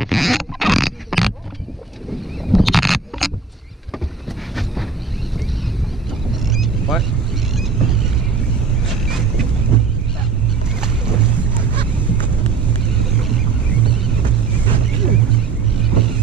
Ouais.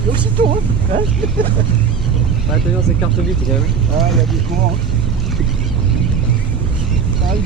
Et aussitôt, hein, hein Ouais, attention, c'est carte vite quand même. Ah, il y a des courants. Ah, oui.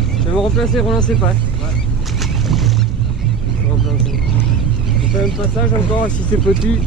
Je vais me remplacer, relancez pas. Ouais. Je vais replacer. Je fais un passage encore si c'est petit.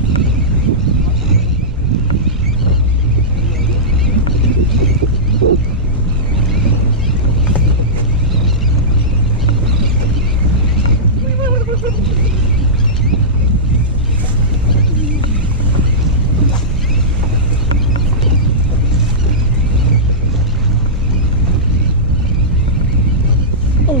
Oh,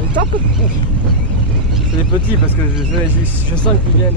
elle tape. C'est des petits parce que je, sens qu'ils viennent.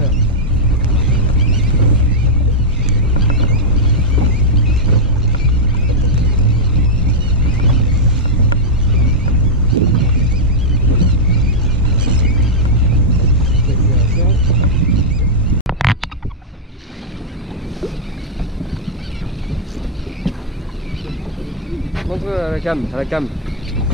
Montre à la cam, à la cam.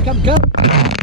Cam, cam.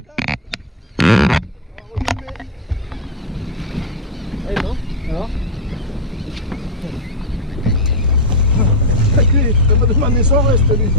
який, ти будеш мене совесть тобі.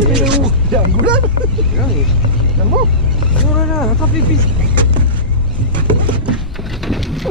Дякую. Дякую. Дякую. Дякую.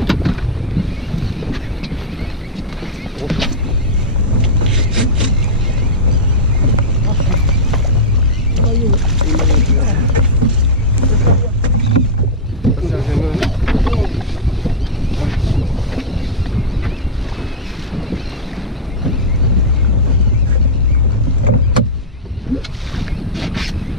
Дякую.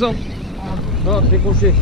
Non, décroché.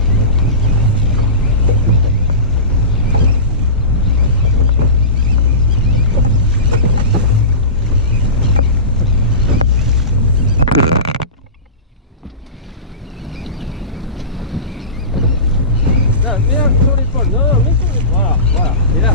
Mets sur l'épaule. Non, non, mets sur. Voilà, voilà. Et là,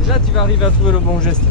déjà tu vas arriver à trouver le bon geste.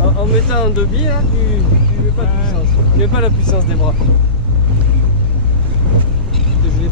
En, mettant un demi, là, tu de puissance. Tu mets pas la puissance des bras.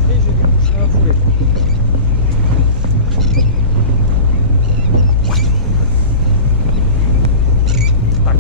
Pris, j'ai dû coucher un foulée. Tac.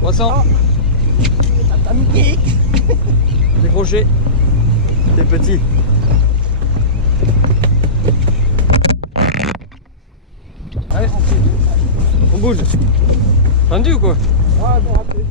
Poisson T'as mis Décroché. T'es petit. Allez, on bouge. Tendu ou quoi Ah, non, raté.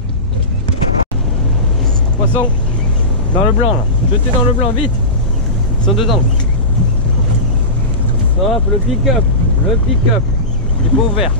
Poisson. Dans le blanc là. Jetez dans le blanc, vite. Ils sont dedans. Hop, le pick-up. Le pick-up. Il est pas ouvert.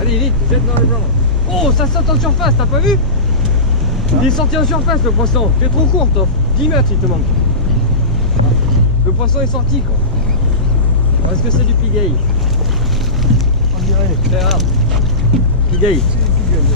Allez, vite, jette dans le blanc. Oh, ça saute en surface, t'as pas vu Il est sorti en surface le poisson. T'es trop court, toi. 10 mètres, il te manque. Le poisson est sorti, quoi. Est-ce que c'est du pigay On dirait. Très rare. Bien, hein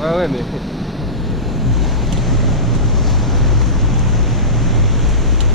Ouais, ouais, mais.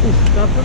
Ouf, t'as un peu.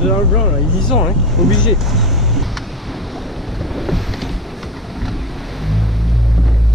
C'est dans le blanc là, ils y sont, hein, obligé.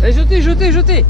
Allez, jetez, jetez, jetez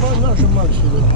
Moi, là, je mal celui-là.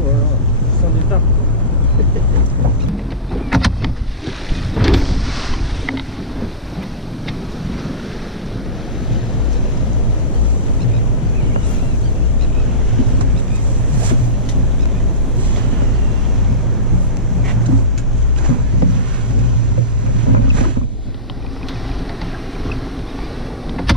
Oh là là, ils sont des tapes.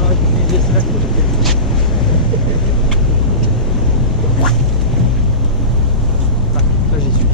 Ah, tu laisses la côte. Ah, là j'y suis.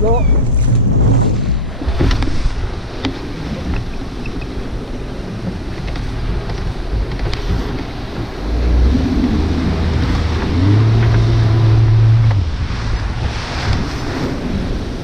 Attention.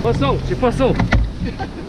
Poisson, j'ai poisson.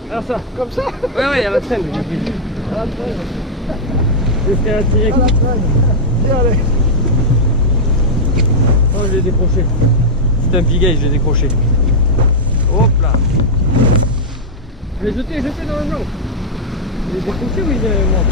Alors ça. Comme ça Ouais, ouais, à la traîne. À la traîne. J'essaie à tirer. À la traîne. Viens, allez. Oh, je l'ai décroché. C'est un piguet, je l'ai décroché. Hop là. Je l'ai jeté, jeté dans le blanc. Il est décroché ou il est mort?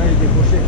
Ah, il est décroché.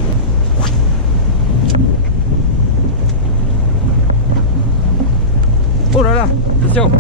Oh là là, attention.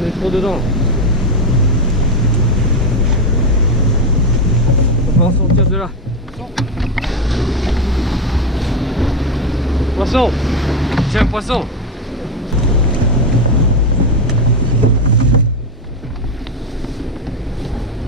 On est trop dedans. On va en sortir de là. Poisson Tiens, poisson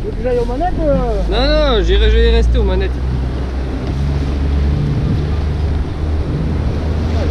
Tu veux que j'aille aux manettes euh Non, non, j'irai, je vais rester aux manettes.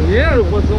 Il est là le poisson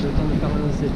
J'attends de faire lancer.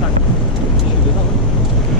Tac. Je suis dedans. hein.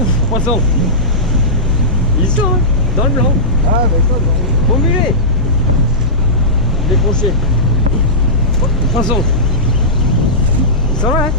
Ouf, Poisson Ils sont hein, dans le blanc. Ah, ben ça, non. Bon mulet Décroché. Poisson. Ça va, hein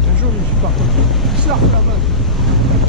C'est joli, je suis parti. Surfe la main.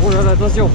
Oh là là, attention.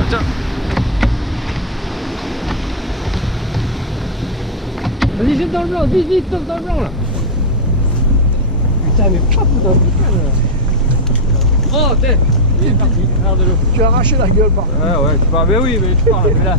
Attends. Vas-y, jette dans le blanc, vite, vite, tombe dans le blanc là. Putain, mais pas dans le putain là. Oh, t'es, il est parti, regarde-le. Tu as arraché la gueule par Ouais, ouais, tu parles, mais oui, mais tu parles, mais là.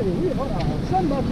Oui, voilà, ça le bateau.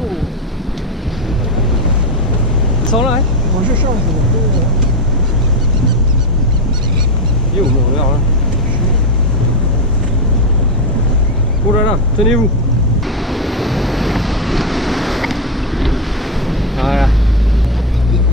Ils sont là, hein Moi, je change. Il est où mon verre là? Oh là là, tenez-vous Voilà.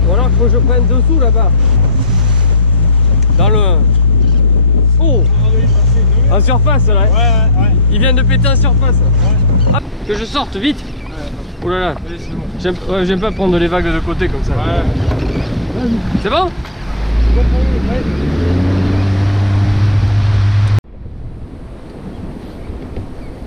Ou alors il faut que je prenne dessous là-bas. Dans le... Oh En surface là. Ouais, ouais. Il vient de péter en surface. Hop, que je sorte vite. Oh là là. Allez, c'est bon. J'aime ouais, pas prendre les vagues de côté comme ça. Vas-y. C'est bon ouais.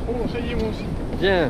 Oh, ça y est, moi aussi. Viens.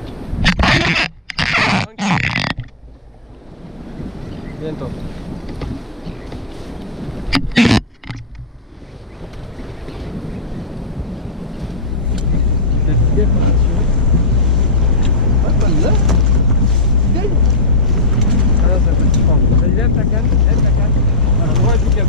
lève ta canne, lève ta canne. À la le pick-up.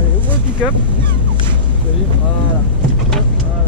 Allez, ouvre le pick-up. Voilà. Voilà.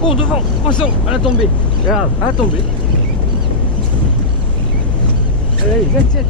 Oh devant, poisson, à la tombée. Regarde, à la tombée. Allez, 27.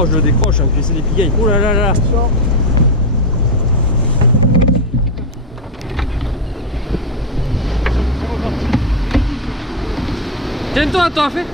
Oh, je le décroche, hein, c'est des pigailles. Oh là là là. Tiens-toi, toi, fais.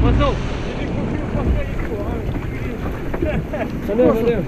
Poisson. J'en ai un, j'en ai un.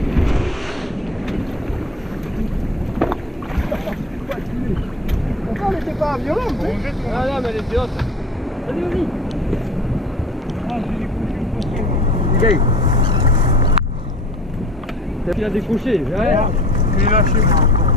Pourquoi on n'était pas Ah non, mais elle était haute. Vas-y, vas-y. Pigaille. T'as bien décroché, ouais. Il est lâché moi encore.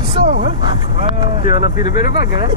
Tu sors, hein Et on a pris de belles vagues, hein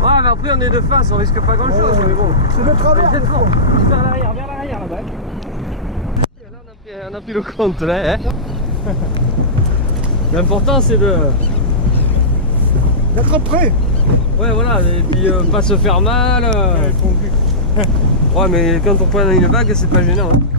Ouais, mais après on est de face, on risque pas grand chose, mais bon. C'est de travers. Allez, fort. Vers l'arrière, vers l'arrière là-bas. Là, on a pris, on a pris le compte là, hein. L'important c'est de. D'être prêt. Ouais, voilà, et puis euh, pas se faire mal. euh. Ouais, mais quand on prend une vague, c'est pas gênant. Hein.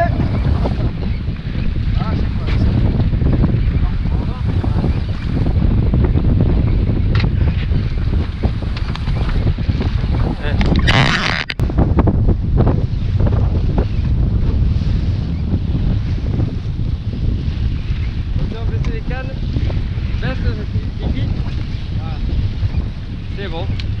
Servus.